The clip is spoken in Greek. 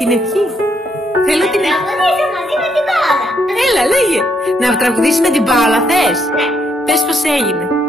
Την ευχή. Θέλω την ευχή. Τραγουδήσω μαζί με την μπάλα. Έλα, λέγε. Να τραγουδήσεις με την μπάλα, θες! Ναι. πω έγινε.